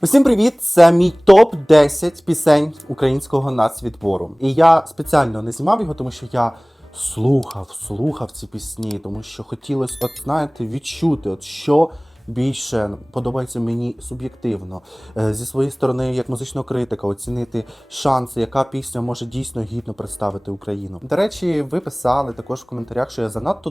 Усім привіт! Це мій топ 10 пісень українського нацвідбору. І я спеціально не знімав його, тому що я слухав, слухав ці пісні, тому що хотілося, от знаєте, відчути, от що більше подобається мені суб'єктивно. Е, Зі своєї сторони, як музичного критика, оцінити шанси, яка пісня може дійсно гідно представити Україну. До речі, ви писали також в коментарях, що я занадто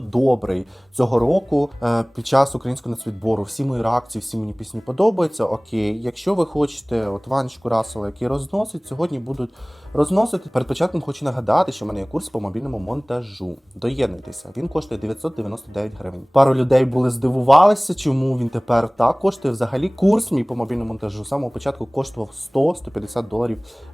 добрий цього року е, під час українського нацвідбору. Всі мої реакції, всі мені пісні подобаються. Окей, якщо ви хочете, от Ванечку Расела, який розносить, сьогодні будуть розносити. Перед початком хочу нагадати, що в мене є курс по мобільному монтажу. Доєднуйтеся, він коштує 999 гривень. Пару людей були здивувалися, чому він тепер так коштує. Взагалі, курс мій по мобільному монтажу з самого початку коштував 100-150 доларів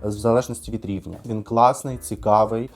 в залежності від рівня. Він класний, цікавий.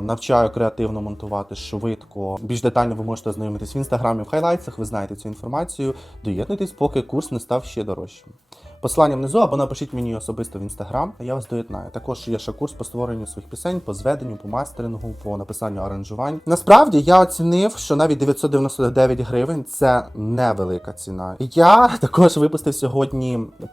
Навчаю креативно монтувати швидко. Більш детально ви можете ознайомитись в інстаграмі в хайлайтсах. Ви знаєте цю інформацію. Доєднуйтесь, поки курс не став ще дорожчим. Посилання внизу або напишіть мені особисто в інстаграм, а я вас доєднаю. Також є ще курс по створенню своїх пісень, по зведенню, по мастерингу, по написанню аранжувань. Насправді я оцінив, що навіть 999 гривень це невелика ціна. Я також випустив сьогодні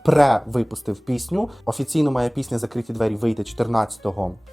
пре-випустив пісню. Офіційно моя пісня Закриті двері вийде 14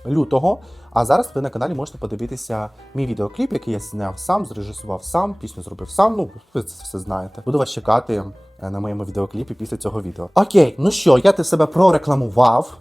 лютого. А зараз ви на каналі можете подивитися мій відеокліп, який я зняв сам, зрежисував сам, пісню зробив сам. Ну, ви це все знаєте. Буду вас чекати на моєму відеокліпі після цього відео. Окей, ну що, я ти себе прорекламував.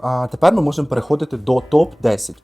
А тепер ми можемо переходити до топ 10.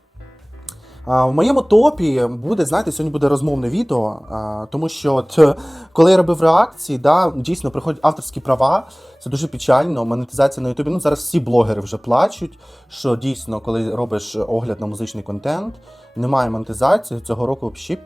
А, в моєму топі буде, знаєте, сьогодні буде розмовне відео, а, тому що е, коли я робив реакції, да, дійсно приходять авторські права. Це дуже печально. Монетизація на Ютубі. Ну зараз всі блогери вже плачуть. Що дійсно, коли робиш огляд на музичний контент, немає монетизації. Цього року взагалі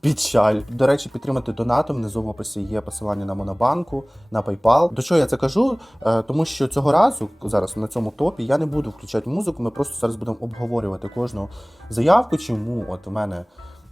Печаль. До речі, підтримати донатом. Внизу в описі є посилання на Монобанку, на PayPal. До чого я це кажу? Е, тому що цього разу, зараз на цьому топі, я не буду включати музику. Ми просто зараз будемо обговорювати кожну заявку, чому от у мене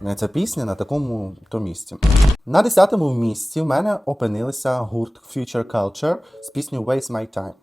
е, ця пісня на такому то місці. На 10-му місці в мене опинилися гурт Future Culture з піснею Waste My Time.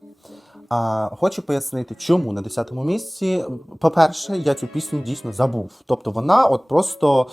А, хочу пояснити, чому на 10-му місці. По-перше, я цю пісню дійсно забув. Тобто вона от просто.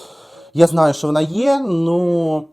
Я знаю, що вона є, ну.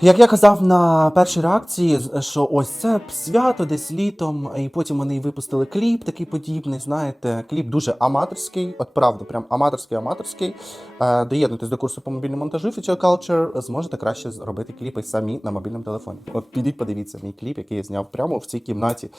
Як я казав на першій реакції, що ось це свято десь літом, і потім вони випустили кліп такий подібний. Знаєте, кліп дуже аматорський, от правда, прям аматорський, аматорський. Е, доєднуйтесь до курсу по мобільному монтажу Future Culture, зможете краще зробити кліпи самі на мобільному телефоні. От підіть, подивіться мій кліп, який я зняв прямо в цій кімнаті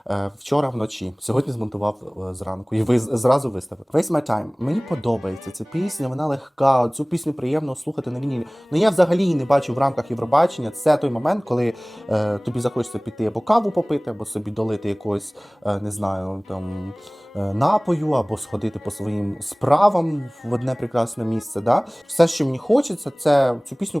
вчора вночі. Сьогодні змонтував е, зранку і ви зразу виставив. Waste My Time. Мені подобається ця пісня, вона легка. Цю пісню приємно слухати на вінілі. Ну я взагалі не бачу в рамках Євробачення. Це той момент, коли е, тобі захочеться піти або каву попити, або собі долити якогось, е, не знаю, там е, напою, або сходити по своїм справам в одне прекрасне місце. Да? Все, що мені хочеться, це цю пісню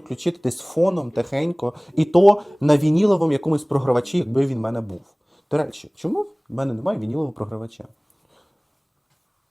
включити десь фоном тихенько, і то на вініловому якомусь програвачі, якби він в мене був. До речі, чому в мене немає вінілового програвача?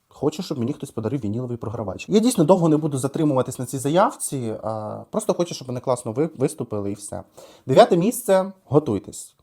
Хочу, щоб мені хтось подарив вініловий програвач. Я дійсно довго не буду затримуватись на цій заявці. А, просто хочу, щоб вони класно виступили і все. Дев'яте місце. Готуйтесь.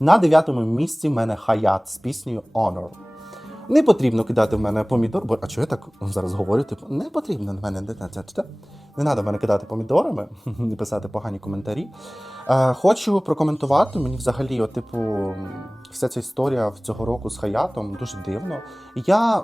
На дев'ятому місці в мене Хаят з піснею Honor. Не потрібно кидати в мене помідор, бо а чого я так зараз говорю? Типу, не потрібно в мене не, треба мене кидати помідорами, не писати погані коментарі. Е, хочу прокоментувати. Мені взагалі, от, типу, вся ця історія цього року з Хаятом дуже дивно. Я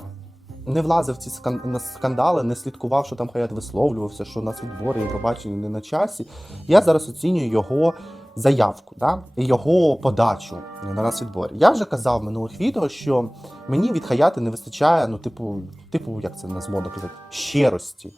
не влазив в ці скандали, не слідкував, що там Хаят висловлювався, що у нас відбори Євробачення не на часі. Я зараз оцінюю його заявку, да? і його подачу на нас відборі. Я вже казав в минулих відео, що мені від Хаяти не вистачає, ну, типу, типу, як це нас модно казати, щирості.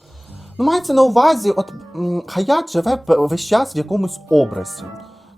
Ну, мається на увазі, от Хаят живе весь час в якомусь образі.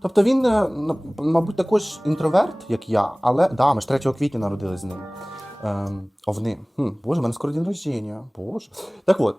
Тобто він, е, мабуть, також інтроверт, як я, але да, ми ж 3 квітня народились з ним. Ем, овни. Хм, боже, в мене скоро день рождення. Боже. Так от.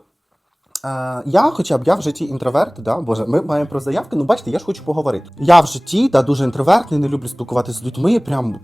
Е, я, хоча б я в житті інтроверт, да, боже, ми маємо про заявки. Ну, бачите, я ж хочу поговорити. Я в житті да, дуже інтровертний, не люблю спілкуватися з людьми. Прям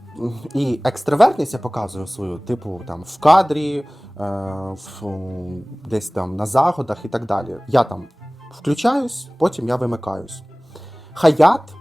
і екстравертність я показую свою, типу, там в кадрі, е, в, десь там на заходах і так далі. Я там включаюсь, потім я вимикаюсь. Хаят,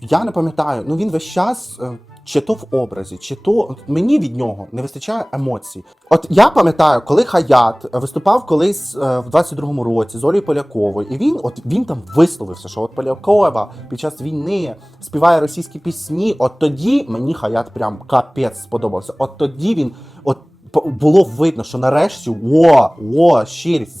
я не пам'ятаю, ну він весь час. Чи то в образі, чи то мені від нього не вистачає емоцій. От я пам'ятаю, коли Хаят виступав колись е, в 22-му році з Олею Поляковою, і він от він там висловився, що от Полякова під час війни співає російські пісні. От тоді мені Хаят прям капець сподобався. От тоді він от. Було видно, що нарешті о, о, щирість.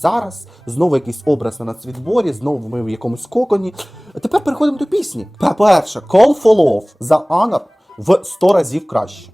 Зараз знову якийсь образ на нацвідборі, знову ми в якомусь коконі. Тепер переходимо до пісні. По-перше, Call for Love за Honor в 100 разів краще.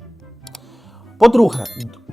По-друге,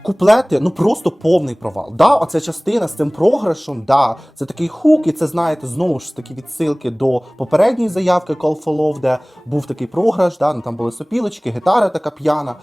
куплети ну просто повний провал. Да, оця частина з цим програшем, да, це такий хук, і це знаєте, знову ж таки відсилки до попередньої заявки Call for Love, де був такий програш, да, ну, там були сопілочки, гітара така п'яна.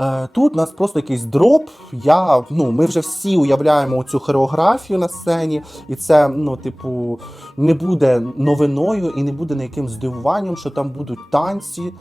Е, Тут у нас просто якийсь дроп. Я, ну, ми вже всі уявляємо цю хореографію на сцені, і це, ну, типу, не буде новиною і не буде ніяким здивуванням, що там будуть танці.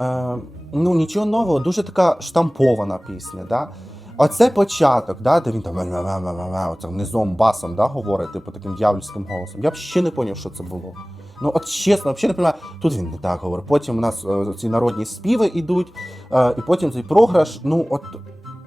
Е, ну, нічого нового, дуже така штампована пісня. Да? Оце початок, да, де він там оцим низом басом да, говорить, типу таким дьявольським голосом. Я б ще не зрозумів, що це було. Ну, от чесно, взагалі не розумію. Тут він не так говорить. Потім у нас е, ці народні співи йдуть, е, і потім цей програш. Ну, от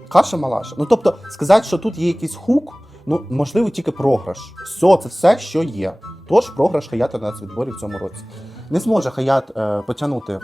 каша малаша. Ну, тобто, сказати, що тут є якийсь хук, ну, можливо, тільки програш. Все, це все, що є. Тож програш Хаята на нацвідборі в цьому році. Не зможе Хаят е, потягнути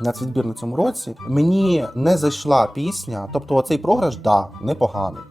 нацвідбір на цьому році. Мені не зайшла пісня, тобто цей програш, да, непоганий.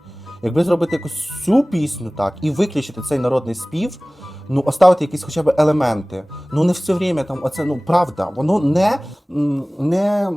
Якби зробити якусь цю пісню так і виключити цей народний спів, ну оставити якісь хоча б елементи. Ну не все время там, оце ну правда, воно не, не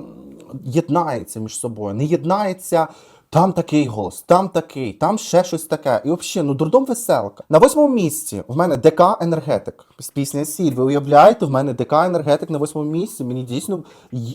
єднається між собою, не єднається. Там такий голос, там такий, там ще щось таке. І взагалі, ну дурдом веселка. На восьмому місці в мене ДК енергетик з пісня Сіль. Ви уявляєте, в мене ДК енергетик на восьмому місці. Мені дійсно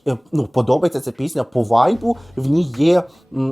е, ну, подобається ця пісня по вайбу. В ній є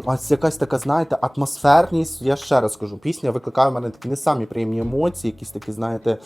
ось якась така, знаєте, атмосферність. Я ще раз кажу, пісня викликає в мене такі не самі приємні емоції, якісь такі, знаєте,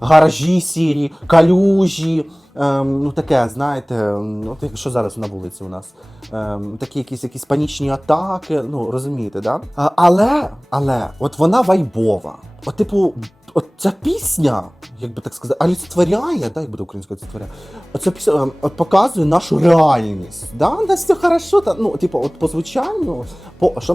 гаражі сірі, калюжі. Ем, ну таке, знаєте, ну от що зараз на вулиці у нас? Ем, такі якісь, якісь панічні атаки, ну розумієте, да? Але, але, от вона вайбова. От, типу, от ця пісня, як би так сказати, олицетворяє, да, як буде українською олицетворяє, оця пісня ем, от показує нашу реальність. Да? У все хорошо, та, ну, типу, от по звучанню, по, що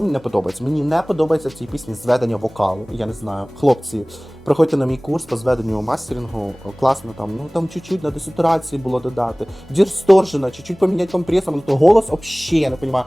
мені не подобається? Мені не подобається в цій пісні зведення вокалу. Я не знаю, хлопці, приходьте на мій курс по зведенню мастерингу, класно там, ну там чуть-чуть на десатурації було додати, дірсторжена, чуть-чуть поміняти компресор, ну то голос взагалі я не розумію.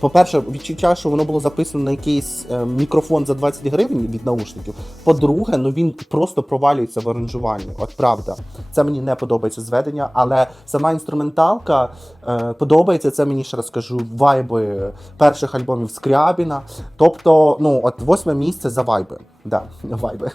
По-перше, відчуття, що воно було записано на якийсь е, мікрофон за 20 гривень від наушників. По-друге, ну він просто провалюється в аранжуванні. От правда, це мені не подобається зведення, але сама інструменталка е, подобається. Це мені ще раз кажу, вайби перших альбомів Скрябіна. Тобто, ну от восьме місце за вайби. Да, вайби.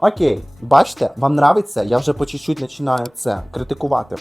Окей, бачите, вам нравиться? Я вже по чуть-чуть починаю це критикувати.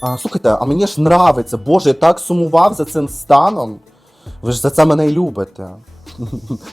А, слухайте, а мені ж нравиться. Боже, я так сумував за цим станом. Ви ж за це мене любите.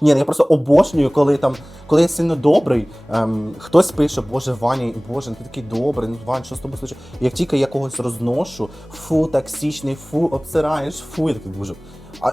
Ні, ну я просто обожнюю, коли там, коли я сильно добрий, ем, хтось пише, Боже, Ваня, Боже, ти такий добрий, ну Вань, що з тобою случилось? Як тільки я когось розношу, фу, токсичний, фу, обсираєш, фу, я такий, боже. А,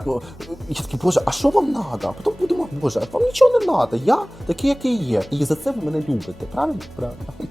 я такий, боже, а що вам треба? Потім подумав, боже, вам нічого не треба, я такий, який є. І за це ви мене любите, правильно? Правильно.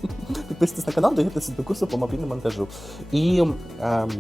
Підписуйтесь на канал, доєднуйтесь до курсу по мобільному монтажу. І ем,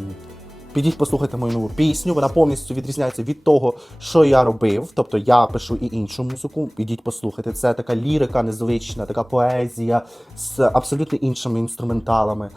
підіть послухайте мою нову пісню. Вона повністю відрізняється від того, що я робив. Тобто я пишу і іншу музику. Підіть послухайте. Це така лірика незвична, така поезія з абсолютно іншими інструменталами.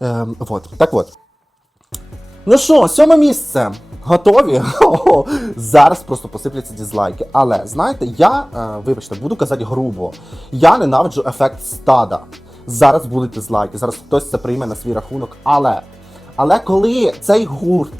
Ем, вот. Так от. Ну що, сьоме місце. Готові? Зараз просто посипляться дізлайки. Але знаєте, я, е, вибачте, буду казати грубо. Я ненавиджу ефект стада. Зараз будуть дизлайки, зараз хтось це прийме на свій рахунок. Але, але коли цей гурт,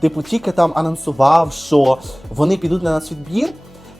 типу, тільки там анонсував, що вони підуть на нас відбір,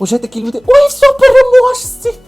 вже такі люди: ой, все, переможці!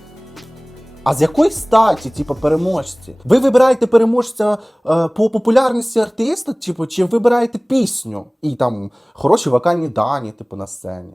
А з якої статі, типу, переможці? Ви вибираєте переможця е, по популярності артиста, типу, чи вибираєте пісню і там хороші вокальні дані, типу, на сцені?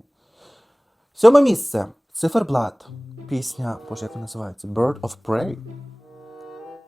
Сьоме місце. Циферблат. Пісня, боже, як вона називається? Bird of Prey.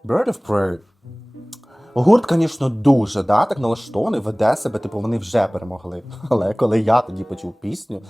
Bird of Prey. Гурт, звісно, дуже да, так налаштований, веде себе, типу, вони вже перемогли. Але коли я тоді почув пісню,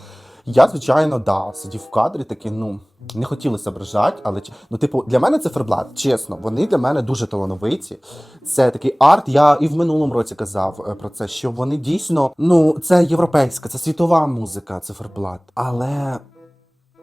Я, звичайно, да, сидів в кадрі, такий, ну, не хотілося ображати, але ну, типу, для мене циферблат, чесно, вони для мене дуже талановиті. Це такий арт. Я і в минулому році казав е, про це, що вони дійсно, ну, це європейська, це світова музика, циферблат. Але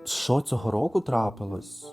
що цього року трапилось?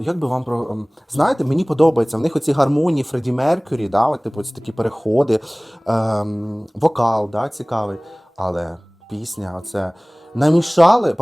Як би вам про. ем, Знаєте, мені подобається. В них оці гармонії Фредді Меркюрі, да, от, типу, ці такі переходи, ем, вокал, да, цікавий. Але пісня, оце намішали.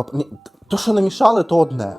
То, що намішали, то одне.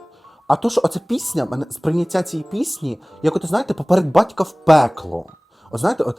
А то, що оця пісня, мене сприйняття цієї пісні, як от, знаєте, поперед батька в пекло. От знаєте, от,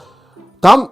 там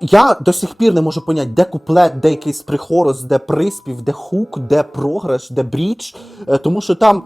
я до сих пір не можу поняти, де куплет, де якийсь прихорос, де приспів, де хук, де програш, де брідж. Е, Тому що там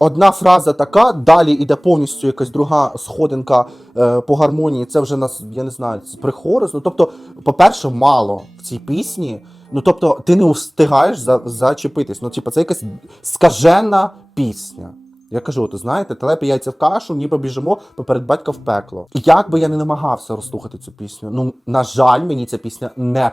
одна фраза така, далі йде повністю якась друга сходинка е, по гармонії. Це вже нас, я не знаю, це прихорос. Ну тобто, по-перше, мало в цій пісні. Ну тобто, ти не встигаєш за, зачепитись. Ну, типу, це якась скажена пісня. Я кажу, от, знаєте, телепі яйця в кашу, ніби біжимо поперед батька в пекло. І як би я не намагався розслухати цю пісню, ну на жаль, мені ця пісня не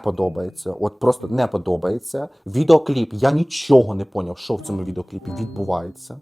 подобається. От просто не подобається. Відеокліп, я нічого не поняв, що в цьому відеокліпі відбувається.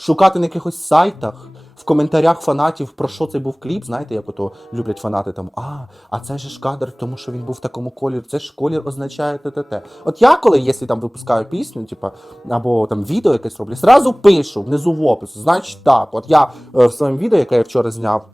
Шукати на якихось сайтах, в коментарях фанатів, про що це був кліп. Знаєте, як ото люблять фанати там, а, а це ж кадр, тому що він був в такому кольорі, це ж колір означає те-те-те. От я коли, якщо там випускаю пісню, типа, або там відео якесь роблю, зразу пишу внизу в опису, значить так. От я е, в своєму відео, яке я вчора зняв,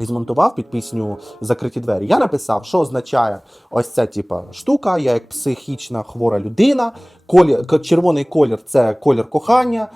і змонтував під пісню Закриті двері. Я написав, що означає ось ця типа штука. Я як психічна хвора людина. Колір, червоний колір це колір кохання,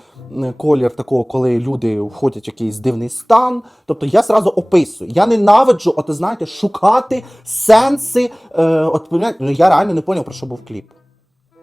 колір такого, коли люди входять в якийсь дивний стан. Тобто я зразу описую. Я ненавиджу, от знаєте, шукати сенси. Е, от ну я реально не зрозумів, про що був кліп.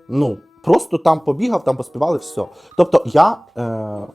Ну, просто там побігав, там поспівали, все. Тобто я е,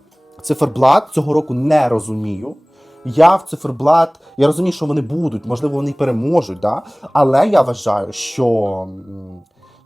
циферблат цього року не розумію. Я в циферблат, я розумію, що вони будуть, можливо, вони переможуть, да? але я вважаю, що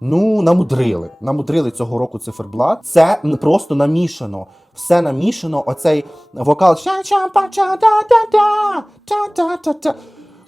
ну, намудрили. Намудрили цього року циферблат. Це просто намішано. Все намішано. Оцей вокал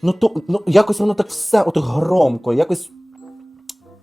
Ну то ну якось воно так все отак громко, якось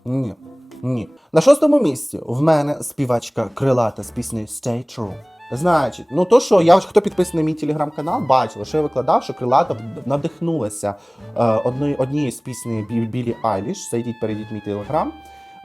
ні. Ні. На шостому місці в мене співачка крилата з піснею Stay True. Значить, ну то що, я хто підписаний на мій телеграм-канал, бачила, що я викладав, що крилата надихнулася е, одної, однією з пісні Білі Айліш. Зайдіть, перейдіть мій телеграм.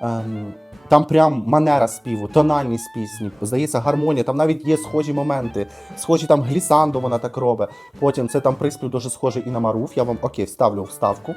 Ем, там прям манера співу, тональність пісні, здається, гармонія, там навіть є схожі моменти, схожі там глісанду вона так робить. Потім це там приспів дуже схожий і на Маруф. Я вам окей, вставлю вставку.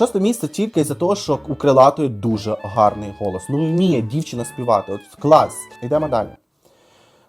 Шосте місце тільки за того, що у крилатої дуже гарний голос. Ну вміє дівчина співати. От клас. Йдемо далі.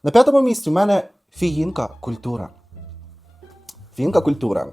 На п'ятому місці в мене фігінка культура. Фігінка культура.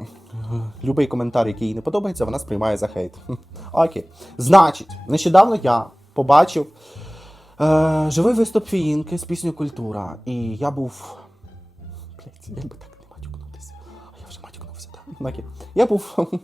Любий коментар, який їй не подобається, вона сприймає за хейт. Окей. Значить, нещодавно я побачив е, живий виступ фіїнки з піснею Культура. І я був. Блять, як би так не матюкнутися. А я вже матюкнувся, так. Окей. Я був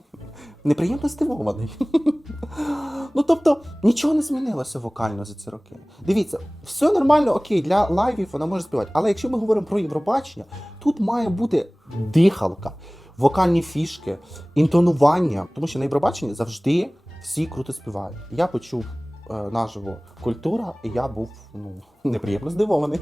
неприємно здивований. ну тобто, нічого не змінилося вокально за ці роки. Дивіться, все нормально, окей, для лайвів вона може співати. Але якщо ми говоримо про Євробачення, тут має бути дихалка, вокальні фішки, інтонування. Тому що на Євробаченні завжди всі круто співають. Я почув е, наживо культура, і я був ну, неприємно здивований.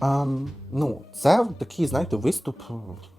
Ем, ну, це такий, знаєте, виступ.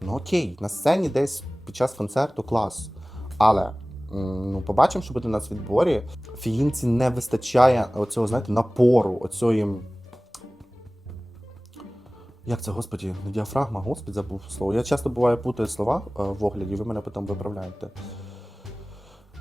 Ну окей, на сцені десь під час концерту клас. Але ну, побачимо, що буде на відборі. Фіїнці не вистачає оцього, знаєте, напору, оцього. Як це, господі, не діафрагма, господи, забув слово. Я часто буває путаю слова е, в огляді, ви мене потім виправляєте.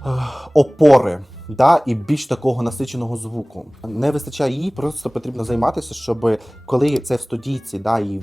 Е, Опори, да, і більш такого насиченого звуку. Не вистачає їй, просто потрібно займатися, щоб коли це в студійці, да, і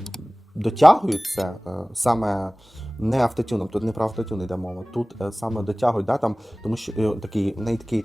дотягують це е, саме не автотюном, тут не про автотюн йде мова, тут е, саме дотягують, да, там, тому що е, такий, в неї такий.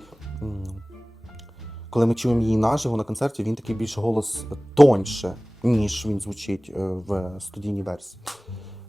коли ми чуємо її наживо на концерті, він такий більш голос тоньше, ніж він звучить е, в студійній версії.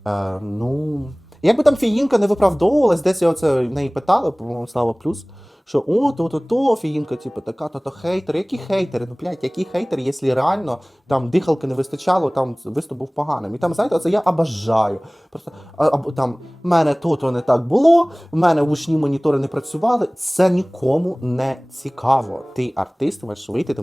Е, ну, якби там фіїнка не виправдовувалась, десь я оце в неї питали, по-моєму, Слава Плюс, що о, то то то типу, така, то то хейтери. Які хейтери? Ну, блядь, які хейтери, якщо реально там дихалки не вистачало, там виступ був поганим. І там, знаєте, це я обожаю. Просто або там в мене то-то не так було, в мене гучні монітори не працювали. Це нікому не цікаво. Ти артист, маєш вийти, ти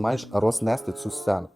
маєш рознести цю сцену.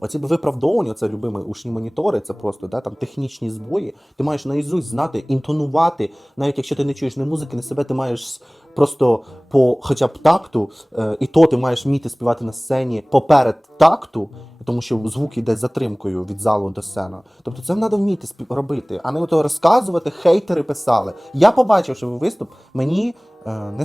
Оці виправдовування, це любимі ушні монітори, це просто да, там технічні збої. Ти маєш наізусть знати, інтонувати, навіть якщо ти не чуєш ні музики, ні себе, ти маєш просто по хоча б такту, е, і то ти маєш вміти співати на сцені поперед такту, тому що звук йде затримкою від залу до сцени. Тобто це треба вміти робити, а не ото розказувати, хейтери писали. Я побачив, що виступ, мені е, не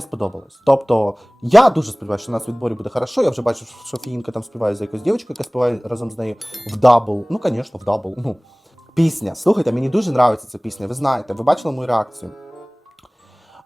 сподобалось. Тобто, я дуже сподіваюся, що у нас в відборі буде хорошо. Я вже бачив, що Фіїнка там співає за якусь дівчинку, яка співає разом з нею в дабл. Ну, звісно, в дабл. Ну, пісня. Слухайте, мені дуже подобається ця пісня. Ви знаєте, ви бачили мою реакцію.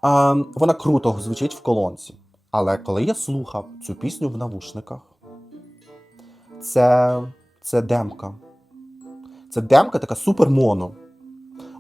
А, вона круто звучить в колонці. Але коли я слухав цю пісню в навушниках, це, це демка. Це демка така супер.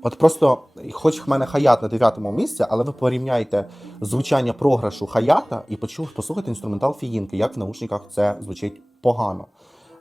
От просто, хоч в мене хаят на дев'ятому місці, але ви порівняйте звучання програшу хаята і почув, послухайте інструментал фіїнки, як в наушниках це звучить погано.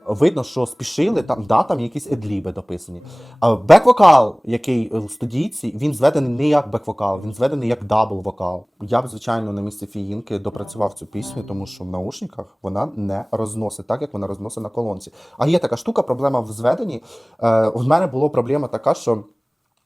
Видно, що спішили, там, да, там якісь едліби дописані. А бек-вокал, який в студійці, він зведений не як бек-вокал, він зведений як дабл-вокал. Я б, звичайно, на місці фіїнки допрацював цю пісню, тому що в наушниках вона не розносить так, як вона розносить на колонці. А є така штука, проблема в зведенні. Е, в мене була проблема така, що.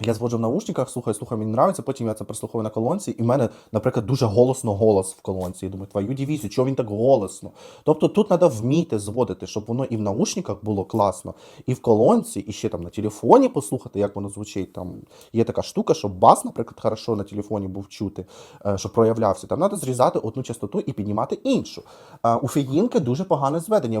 Я зводжу в наушниках, слухаю, слухаю, мені подобається, потім я це прослуховую на колонці, і в мене, наприклад, дуже голосно голос в колонці. Я думаю, твою дивізію, чого він так голосно? Тобто тут треба вміти зводити, щоб воно і в наушниках було класно, і в колонці, і ще там на телефоні послухати, як воно звучить. Там є така штука, щоб бас, наприклад, хорошо на телефоні був чути, е, щоб проявлявся. Там треба зрізати одну частоту і піднімати іншу. Е, У фіїнки дуже погане зведення.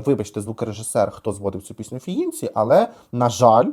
Вибачте, звукорежисер, хто зводив цю пісню фіїнці, але, на жаль,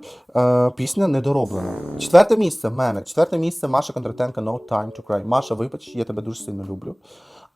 пісня недороблена. Четверте місце в мене. Четверте місце Маша Кондратенка No Time to Cry. Маша, вибач, я тебе дуже сильно люблю.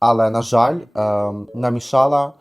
Але, на жаль, е, намішала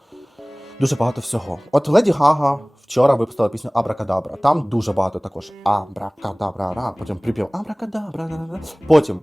дуже багато всього. От Леді Гага вчора випустила пісню Абракадабра. Там дуже багато також Абракадабра, ра, потім припів Абракадабра, ра, ра, ра. потім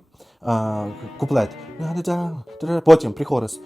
е, куплет, потім прихорис,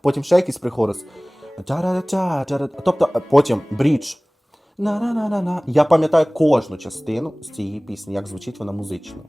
потім ще якийсь прихорис. Тобто е, потім брідж. На-на-на-на-на. Я пам'ятаю кожну частину з цієї пісні, як звучить вона музично.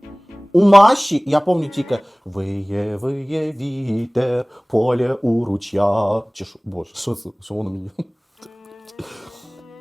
У Маші я пам'ятаю тільки Виє, виє вітер, поле у ручя. Чи що, боже, що це? Що воно мені?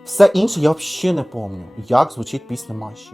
Все інше я взагалі не пам'ятаю, як звучить пісня Маші.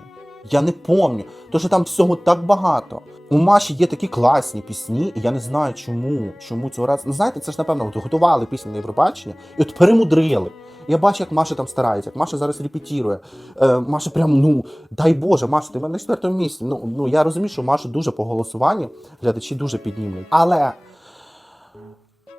Я не пам'ятаю, тому що там всього так багато. У Маші є такі класні пісні, і я не знаю, чому. Чому цього разу. Ну, знаєте, це ж напевно от готували пісню на Євробачення і от перемудрили. Я бачу, як Маша там старається, як Маша зараз репетірує. Е, Маша прям, ну, дай Боже, Маша, ти мене на четвертому місці. Ну, ну я розумію, що Маша дуже по голосуванню, глядачі дуже піднімуть. Але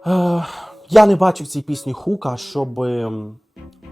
е, я не бачив цій пісні хука, щоб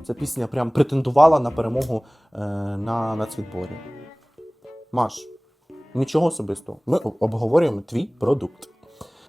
ця пісня прям претендувала на перемогу е, на нацвідборі. Маш, нічого особистого. Ми обговорюємо твій продукт.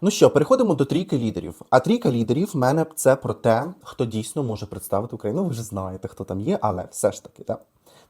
Ну що, переходимо до трійки лідерів. А трійка лідерів в мене це про те, хто дійсно може представити Україну. Ну, ви вже знаєте, хто там є, але все ж таки, так.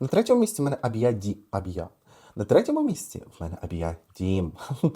На третьому місці в мене Абія Ді. Абія. На третьому місці в мене Абія Дім.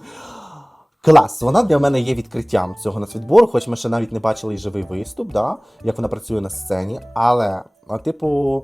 Клас, вона для мене є відкриттям цього нацвідбору, хоч ми ще навіть не бачили її живий виступ, да? як вона працює на сцені. Але, типу,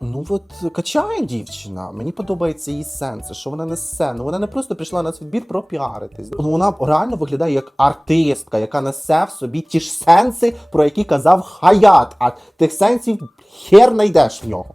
ну от качає дівчина. Мені подобається її сенси, що вона не сцену. Вона не просто прийшла на цвідбір пропіаритись. Ну, Вона реально виглядає як артистка, яка несе в собі ті ж сенси, про які казав Хаят. А тих сенсів хер знайдеш в нього.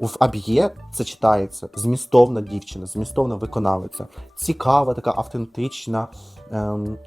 В Аб'є це читається змістовна дівчина, змістовна виконавиця, цікава, така автентична, ем,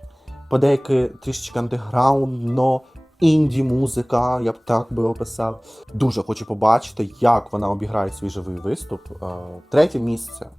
подейки трішечки андеграундно, інді музика, я б так би описав. Дуже хочу побачити, як вона обіграє свій живий виступ. Е, третє місце.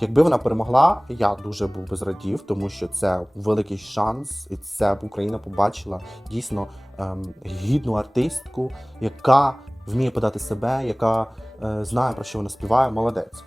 Якби вона перемогла, я дуже був би зрадів, тому що це великий шанс, і це б Україна побачила дійсно ем, гідну артистку, яка вміє подати себе, яка е, знає про що вона співає. Молодець.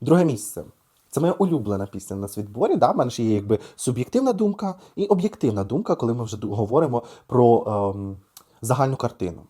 Друге місце. Це моя улюблена пісня на світборі. Да? В мене ж є якби суб'єктивна думка і об'єктивна думка, коли ми вже говоримо про ем, загальну картину.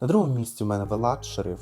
На другому місці в мене Велат Шериф.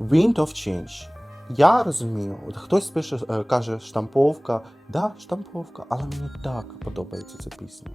Wind of Change. Я розумію, от хтось пише, е, каже штамповка, да, штамповка, але мені так подобається ця пісня.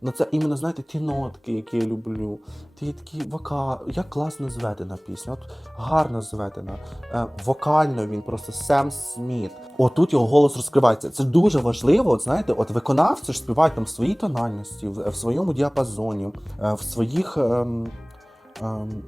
Ну це іменно, знаєте, ті нотки, які я люблю. Ті такі вока, як класно зведена пісня, от гарно зведена. Е, вокально він просто Сем Сміт. Отут його голос розкривається. Це дуже важливо. От знаєте, от виконавці ж співають там в своїй тональності, в, в своєму діапазоні, е, в своїх. ем,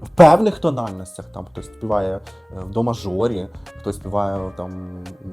в певних тональностях там хтось співає е, в до мажорі, хтось співає там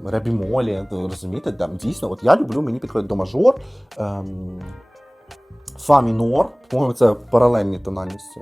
ребімолі. Розумієте, там дійсно, от я люблю, мені підходить до мажор, ем, фа мінор, по-моєму, це паралельні тональності.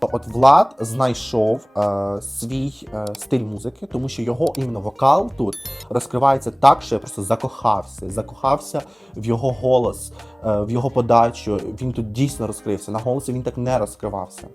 От Влад знайшов е, свій е, стиль музики, тому що його іменно вокал тут розкривається так, що я просто закохався. Закохався в його голос, е, в його подачу. Він тут дійсно розкрився. На голосі він так не розкривався.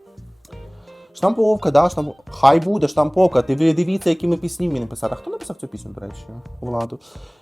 Штамповка, да, штамп... хай буде штамповка. Ти дивіться, які ми пісні він написав. А хто написав цю пісню, до речі, Владу?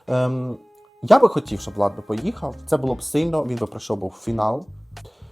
Ем, я би хотів, щоб Влад би поїхав. Це було б сильно, він би пройшов би в фінал.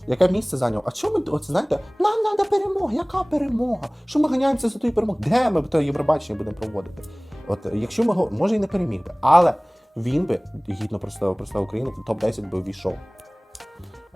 Яке місце зайняв? А чому ми от знаєте, нам треба перемога, яка перемога? Що ми ганяємося за тою перемогою? Де ми то Євробачення будемо проводити? От якщо ми може і не переміг би, але він би гідно представив представив Україну, в топ-10 би увійшов.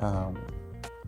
Ем,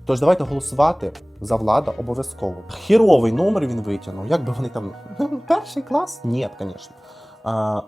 Тож давайте голосувати за влада обов'язково. Хіровий номер він витягнув. Як би вони там перший клас? Ні, звісно.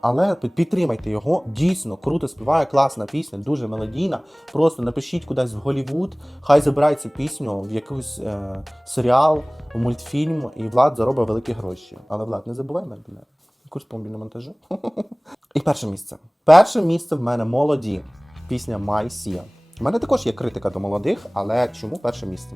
Але підтримайте його. Дійсно круто співає, класна пісня, дуже мелодійна. Просто напишіть кудись в Голівуд, хай забирають цю пісню в якийсь е, серіал, в мультфільм, і Влад заробить великі гроші. Але Влад, не забувай мене. Курс по монтажу. І перше місце. Перше місце в мене молоді. Пісня Май Сія. У мене також є критика до молодих, але чому перше місце?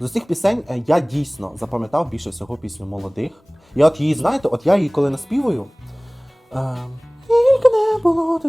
З усіх пісень е, я дійсно запам'ятав більше всього пісню молодих. Я от її, знаєте, от я її коли наспівую. Е, «Тільки не було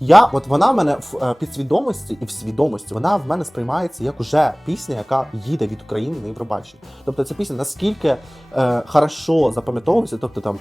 я, от вона в мене в е, підсвідомості і в свідомості, вона в мене сприймається як уже пісня, яка їде від України на Євробачення. Тобто ця пісня наскільки е, хорошо запам'ятовується, тобто там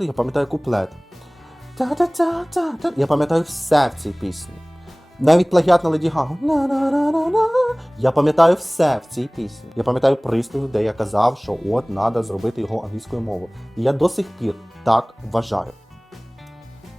я пам'ятаю куплет. Я пам'ятаю все в цій пісні. Навіть плагіат на Леді Гагу. Я пам'ятаю все в цій пісні. Я пам'ятаю пристрій, де я казав, що от треба зробити його англійською мовою. І я до сих пір так вважаю.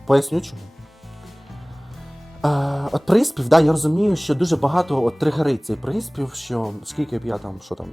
Поясню чому. Е, от приспів, да, я розумію, що дуже багато от, тригерить цей приспів, що скільки б я там, що там,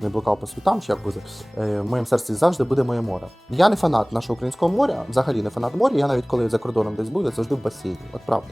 не блукав по світам, чи як буде, е, в моєму серці завжди буде моє море. Я не фанат нашого українського моря, взагалі не фанат моря. Я навіть коли за кордоном десь був, я завжди в басейні. От правда.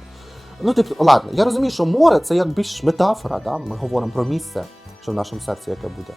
Ну, типу, ладно, я розумію, що море це як більш метафора, да? ми говоримо про місце, що в нашому серці яке буде.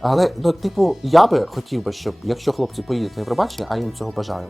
Але, ну, типу, я би хотів би, щоб якщо хлопці поїдуть на Євробачення, а їм цього бажаю,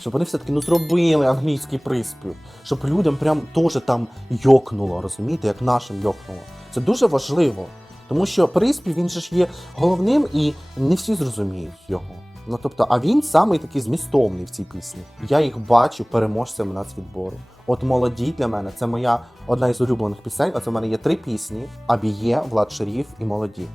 щоб вони все-таки ну, зробили англійський приспів, щоб людям прям теж там йокнуло, розумієте, як нашим йокнуло. Це дуже важливо, тому що приспів він же ж є головним і не всі зрозуміють його. Ну тобто, а він самий такий змістовний в цій пісні. Я їх бачу переможцями нацвідбору. От молоді для мене це моя одна із улюблених пісень. Оце в мене є три пісні: Абіє, Влад Шеріф і Молоді.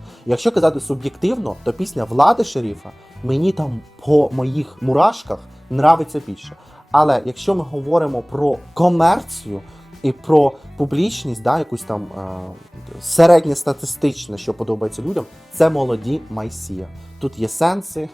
Якщо казати суб'єктивно, то пісня Влади Шеріфа мені там по моїх мурашках нравиться більше. Але якщо ми говоримо про комерцію і про публічність, да, якусь там е, середньостатистичне, що подобається людям, це молоді Майсія. Тут є сенси,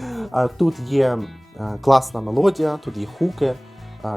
тут є е, класна мелодія, тут є хуки.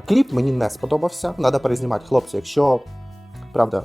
Кліп мені не сподобався. Треба перезнімати хлопці, якщо правда.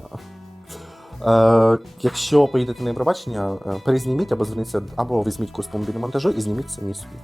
Е, якщо поїдете на Євробачення, е, перезніміть або зверніться, або візьміть курс по монтажу і зніміть самі собі.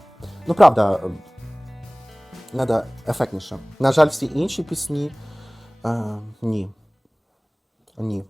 Ну, правда, треба ефектніше. На жаль, всі інші пісні. Е, ні. Ні.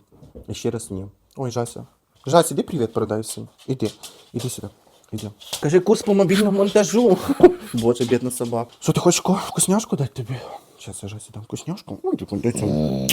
І ще раз ні. Ой, Жася. Жася, іди привіт передай всім. Іди, іди сюди. Іди. Кажи курс по мобільному монтажу. Боже, бідна собака. Що ти хочеш ко- вкусняшку дати тобі? Зараз я Жасі дам вкусняшку. Ой, ти дай цьому.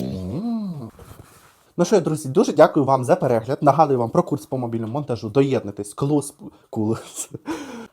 Ну що, друзі, дуже дякую вам за перегляд. Нагадую вам про курс по мобільному монтажу. Доєднуйтесь клус кулус.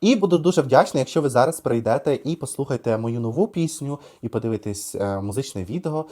І буду дуже вдячний, якщо ви зараз прийдете і послухаєте мою нову пісню і подивитесь е, музичне відео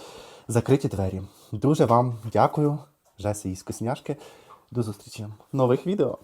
Закриті двері. Дуже вам дякую. Жесі і скусняшки. До зустрічі в нових відео.